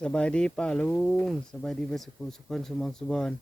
สบายดีป้าลุงสบายดีเบสุขุสุขคนสมองสุบอน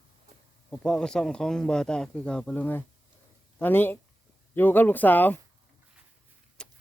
พ่อพ่อก็ส่องของบอตาคือเก่าป้าลุงไงตอนนี้อยู่กับลูกสาว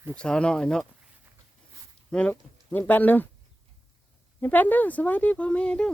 ลูกสาวน้อยเนาะนี่ลูกยิ้มแป้นเด้อยิ้มแป้นเด้อสบายดีพ่อแม่เด้อ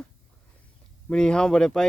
วันนี้เฮาบ่ได้ไป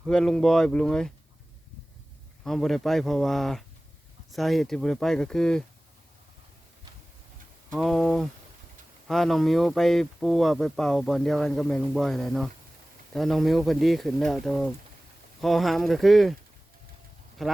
เพื่อนลุงบอยป้าลุงเอ้ยเฮาบ่ได้ไปเพราะว่าสาเหตุที่บ่ได้ไปก็คือเฮา พาน้องมิวไปปูอะไปเป่าบอลเดียวกันกับแม่ลุงบอยแหละเนาะแต่น้องมิวเพิ่นดีขึ้นแล้วแต่ข้อห้ามก็คือคล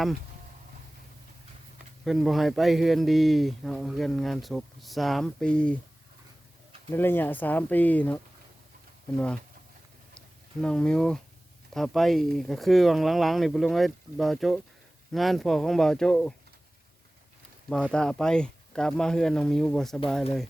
ำเพิ่นบ่ให้ไปเฮือนดีเนาะเฮือนงานศพสามปีในระยะสามปีเนาะเพิ่นว่าน้องมิวถ้าไปก็คือวังหลังๆนี่ไปลงไอ้บ่าวโจงานพ่อของบ่าวโจบ่าวตาไปกลับมาเฮือนน้องมิวบ่สบายเลย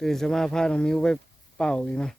ตื่นสมาพาน้องมิวไปเป่าอีกนะ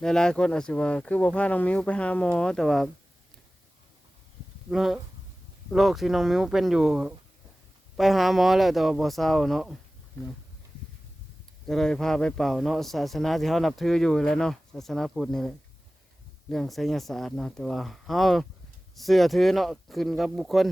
หลายๆคนอาจจะว่าคือบ่พาน้องมิวไปหาหมอแต่ว่าโรคที่น้องมิวเป็นอยู่ ไปหาหมอแล้วแต่ว่าบ่เศร้าเนาะก็เลยพาไปเป่าเนาะศาสนาที่เขานับถืออยู่แล้วเนาะศาสนาพุทธนี่แหละเรื่องไสยศาสตร์เนาะแต่ว่าเขาเสื้อถือเนาะขึ้นกับบุคคล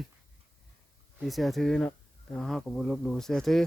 ที่เสื้อถือเนาะ แต่ว่าเขาก็บ่ลบหลู่เสื้อถือ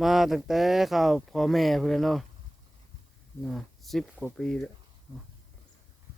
มาตั้งแต่ข่าวพ่อแม่พุ่นแหล้วเนาะนะสิบกว่าปีแล้ว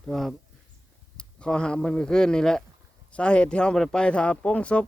ต่ว่าข้อหามันก็คือนี่แหละสาเหตุที่เขาบ่ไปไปถาโป้งศพ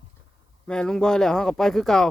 แม่ลุงบอยแล้วเขาก็ไปคือเก่า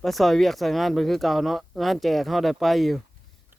ไปซอยเวียกซอยงานไปคือเก่าเนาะงานแจกเขาได้ไปอยู่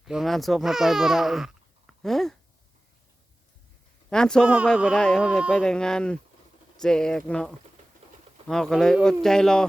ต่ว่างานศพเขาไปบ่ได้ฮะงานศพเขาไปบ่ได้เขาได้ไปแต่งานแจกเนาะ เราก็เลยอดใจรอ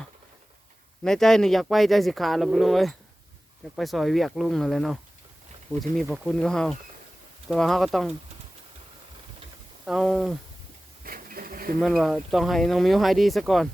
ในใจนี่อยากไปใจสิขาดแล้วลุงเอ้ยอยากไปซอยเวียกลุงนั่นแหละเนาะผู้ที่มีพระคุณก็เฮาแต่ว่าเฮาก็ต้อง เอาที่มันว่าต้องให้น้องมิวหายดีซะก่อน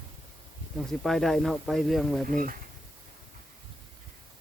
ต้องสิไปได้เนาะไปเรื่องแบบนี้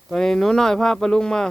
ตอนนี้หนูน้อยพาปลาลุงมา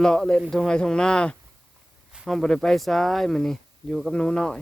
เลาะเล่นทงไห้ทงหน้าห้องบ่ได้ไปซ้ายมันนี่อยู่กับหนูน้อย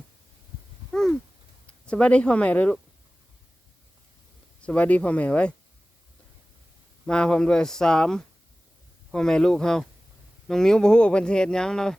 อืม สวัสดีพ่อแม่เลยลูกสวัสดีพ่อแม่ไว้ มาพร้อมด้วยสามพ่อแม่ลูกเขาน้องมิ้วบ่ฮู้ว่าเพิ่นสิเฮ็ดหยังเนาะ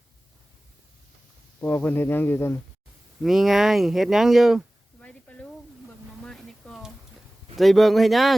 บ่ว่าเพิ่นเฮ็ดหยังอยู่ตอนนี้นี่ไงเฮ็ดหยังอยู่ไว้ที่ปลาลูกเบิ่งมาใหม่ในกอใจเบิ่งว่าเฮ็ดหยัง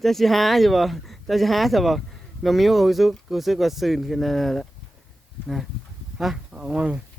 เจะสิหาอยู่บ่เจะสิหาซะบ่น้องมิ้วก็รู้สึกรู้สึกว่าซื่นขึ้นนั่นแหละนะฮะเออกมา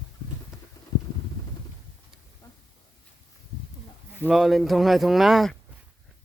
รอเล่นทงไห้ทงนา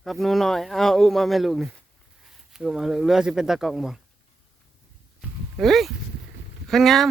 กับหนูน้อยเอาอุ้มมาแม่ลูกนี่อุ้มมาลูกเรือสิเป็นตะกองบ่เฮ้ยคนงาม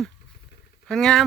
คนงาม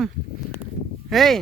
เฮ้ย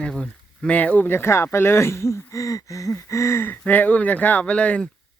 นี่พุ่นแม่อุ้มจะขาไปเลย แม่อุ้มจะข้าไปเลย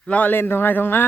เลาะเล่นทงไห้ทงนา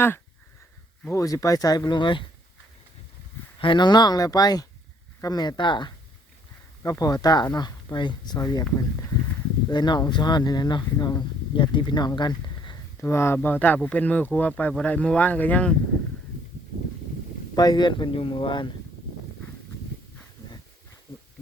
ผู้สิไปใส่ไปลุงเอ้ยให้น้องๆเลยไปก็แม่ตาก็พ่อตาเนาะไปซอยเวียกมัน เอ้ยน้องซ้อนนี่แหละเนาะพี่น้องญาติพี่น้องกันแต่ว่าเบาตาผู้เป็นมือครัวไปบ่ได้เมื่อวานก็ยัง ไปเฮือนเพิ่นอยู่เมื่อวาน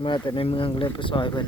เมาแต่ในเมืองเลยไปซอยเพิ่น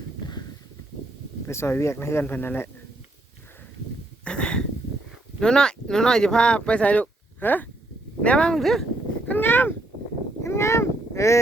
ไปซอยเวียกในเฮือนเพิ่นนั่นแหละหนูน้อยหนูน้อยจะพาไปใส่ลูกฮะแนวบ้างสิขันงามขันงามเอ้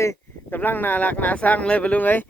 ยกำลังน่ารักน่าสร้างเลยไปลุงเอ้ย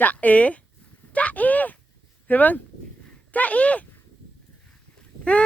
จะเอ จะเอเห็นบ้างจะเออ่า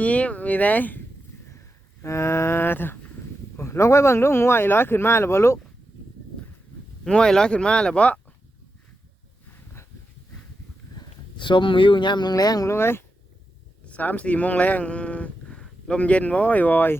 ยิ้มมีได้อ่าเอะโอ้ลองไปเบิ่งดูง่วยร้อยขึ้นมาหรือบ่ลูกง่วยร้อยขึ้นมาหรือบ่ชมวิวยามแรงๆลุงเอ้ยสามสี่โมงแรงลมเย็นวอยวอย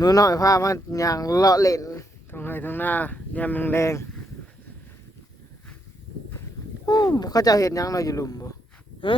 นูน้อยพามาอย่างเลาะเล่นตรงไหนตรงหน้ายามแรง โอ้เขาเจะเห็นยังเราอยู่หลุมบ่ฮะ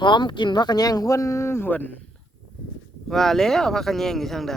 หอมกลินพักกระแยงหวนหวนว่าแล้วพักกระแยงอยู่ทางใด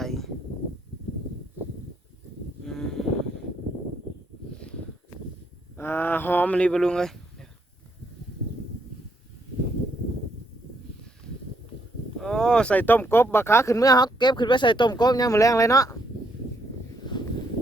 อ่าหอมเลยบลุงเอ้ยโอ้ใส่ต้มกบบักขาขึ้นเมื่อเขาเก็บขึ้นไปใส่ต้มกบเนี่ยมมือแรงเลยเนาะ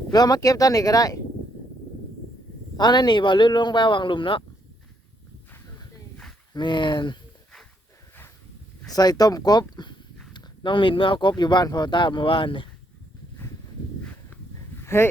เรือมาเก็บตอนนี้ก็ได้ เอาในนี่บ่ลื่นลงไปวางหลุมเนาะแมนใส่ต้มกบ น้องมินเมื่อเอากบอยู่บ้านพอตาเมื่อวานนี่เฮ้ย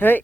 เฮ้ย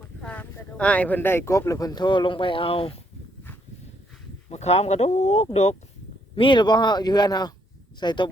มะขามกระโดดอ้ายเพิ่นได้กบแล้วเพิ่นโทรลงไปเอามะขามกระดกดกมีหรือบ่เฮาอยู่เฮือนเฮาใส่ต้ม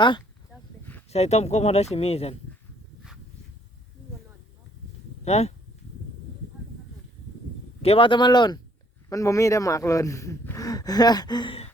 ฮะจักเป็นใส่ต้มกบเฮาได้สิมีซั่นที่วันหล่นเนาะฮะเก็บเอาแต่มันหล่นมันบ่มีได้หมากหล่น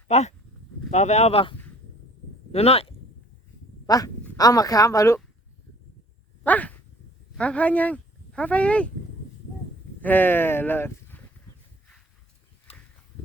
ไปไปไปเอาปะหนูน้อยไปเอามะขามไปลูกไปพาพายังพาไปเฮ้ยเฮ้เลิศ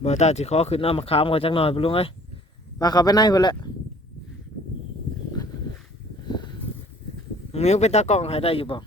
บ่ตาสิขอขึ้นเอามะขามก่อนจักหน่อยไปลุงเอ้ยไปเขาไปในพุ่นละมิวเป็นตากล้องให้ได้อยู่บ่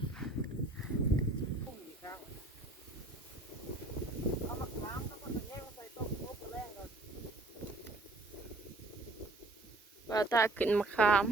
บ่าวตาขึ้นมะขาม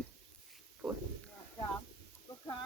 พูดลูกค้า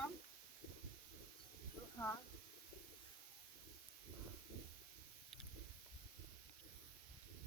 ลูกค้า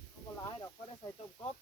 เอามาหลายดอกก็ได้ใส่ต้มกบ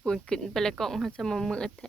พูดขึ้นไปเลยกล่องเขาจะมามืดแท้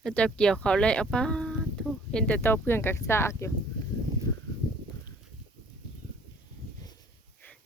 แล้วเจะเกี่ยวเขาเลยเอาป้าทุเห็นแต่เต่าเพื่อนกักซากอยู่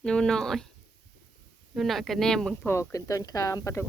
หนูน้อย หนูน้อยก็แนมเบิ่งพอขึ้นต้นคามปะทุก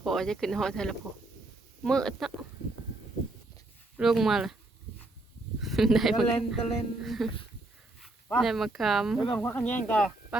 พอจะขึ้นหอไทยละพอมืดเนาะลงมาละได้ตะมาเล่นตะเล่นได้มาคามไปเบิ่งพักกันแย่งต่อไป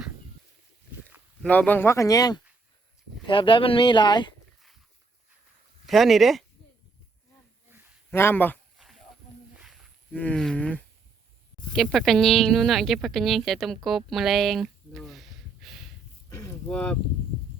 เราเบิ่งพักกันแย่งแถบได้มันมีหลายแถวนี้เด้งามบ่อืมเก็บผักกระเยงหนูน้อยเก็บผักกระเยงใส่ต้มกบแมลงเพราะ ว่า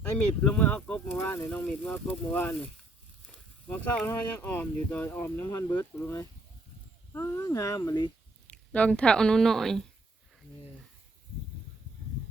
ไอ้มิดลงมาเอากบเมื่อวานนี่น้องมิดมาเอากบเมื่อวานนี่มองเศร้าเนาะยังออมอยู่ตอนออมน้ำพันเบิดรู้ไหมอ้างามมาลิรองเท้าหนูน้อย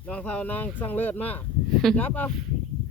ลองเท้านางสั่งเลือดมากจับเอา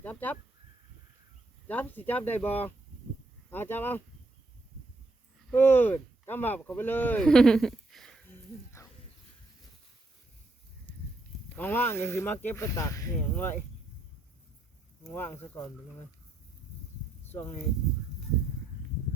จับจับจับสิจับได้บ่เอาจับเอาเฮ้ยกำบับเข้าไปเลยว่างๆยังสิมาเก็บไปตากเหนียงไว้ ว่างๆซะก่อนรู้ไหมช่วงนี้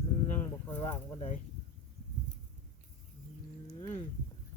มันยังบ่ค่อยว่างปานใดอืม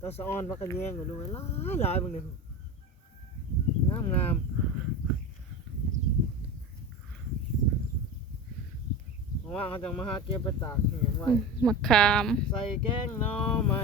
ต้องสะออนพักกันแย่งอยู่รู้ไหมหลายหลายๆบางเดียวงามงามว่างๆเขาจะมาหาเก็บไปตากแห้งไว้มะขาม ใส่แกงหน่อไม้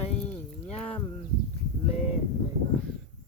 ย่ามเละ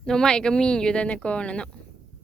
หน่อไม้ก็มีอยู่แต่ในกอน่ะเนาะ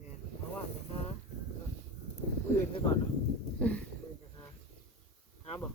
เนี่ยเพราะว่าจะหา อื่นไปก่อนเนาะอื่นจะหาหาบ่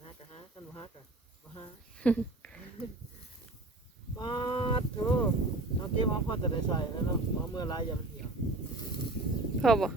หาจะหากันบ่หากันบ่หาปาดโถเอาเก็บเอาพอจะได้ใส่แล้วเนาะเอาเมื่อไรอย่ามันเหี่ยวพอบ่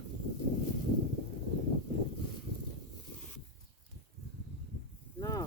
เนาะ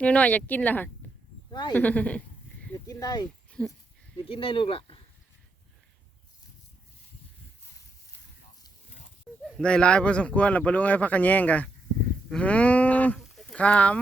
หนูน้อยอยากกินละหั่นได้อย่ากินได้อย่ากินได้ลูกละ ได้หลายพอสมควรแล้วปลุงไอ้พักกันแย่งกันอื้อหือขาม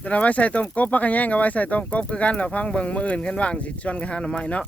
จะเอาไว้ใส่ต้มกบพักกันแย่งกับไว้ใส่ต้มกบคือกันเราพังเบิ่งมืออื่นกันว่างสิชวนกันหาหน่อไม้เนาะ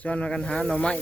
ชวนกันหาหน่อไม้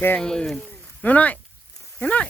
แกงมืออื่นหนูน้อยหนูน้อย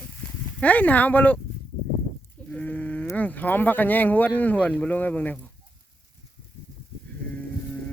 เฮ้ยหนาวบ่ลูกอืมหอมพักกันแย่งหวนหวนปลุงไอ้เบิ่งเด้ออืม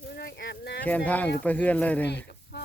หนูน้อยอาบน้ำแค่นทางอยู่ไปเฮือนเลยเลยกับพ่อ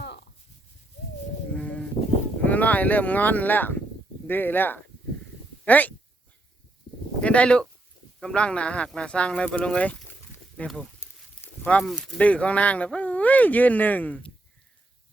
อืมมือน้อยเริ่มงอนแล้ว ดื้อแล้วเฮ้ยเห็นได้ลูกกำลังหนาหักหนาสร้างเลยปลุงเอ้ยนี่ผู้ความดื้อของนางนะเฮ้ยยืนหนึ่ง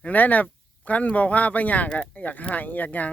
อย่างนั้นนะคันบอกว่าไปอยากอะอยากหายอยากหยัง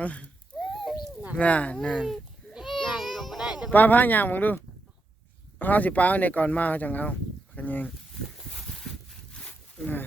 น่าน่านั่งลาได้แต่าหยังมึงดูเขาสิป้าในก่อนมาจังเอากันยังน่า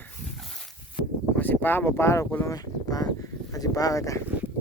มาสิป้าบอกป้าหรอกปลุงเอ้ยป้าเขาสิป้าไปกัน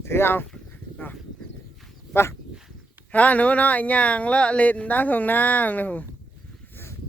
ถือเอา ปะถ้าหนูน้อยย่างเลอะเล่นดาวทงนางเลยหู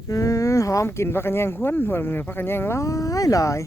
อืมหอมกลิ่นผักกระแยงหวนหวนมือผักกระแยงหลายลาย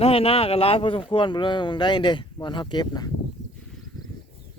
ได้หน้าก็หลายพอสมควรไปเลยมึงได้เด้บอลเขาเก็บนะ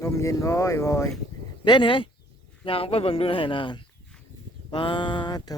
ลมเย็นวอยวอยเด่นเฮ้ยย่างไปเบิ่งดูใหน่อยนานปลาโถ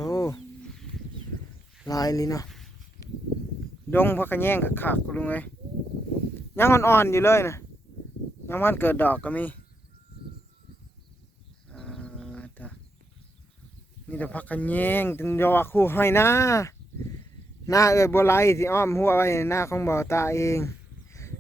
ลายลยเนาะดงพักกระแยงคักๆลุงเอ้ยยังอ่อนๆอยู่เลยนะ ยังมันเกิดดอกก็มีอ่านี่แต่พักกระแยงจนยอคู่ให้หน้าหน้าเอ้ยบัวไลที่อ้อมหัวไว้หน้าของบ่าวตาเอง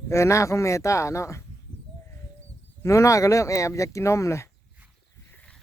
เออหน้าของเมตาเนาะนูน้อยก็เริ่มแอบอยากกินนมเลย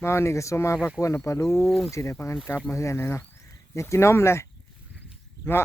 มาวันนี้ก็สมมาประกวดปลาลุงสิได้พากันกลับมาเฮือนเลยเนาะอยากกินนมเลยเนาะ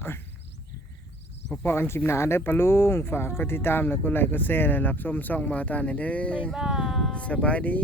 พบกันคลิปหน้าเด้อปลาลุง ฝากกดติดตามแล้วกดไลค์กดแชร์แล้วรับชมช่องบาวตาหน่อยเด้อบ๊ายบาย สบายดี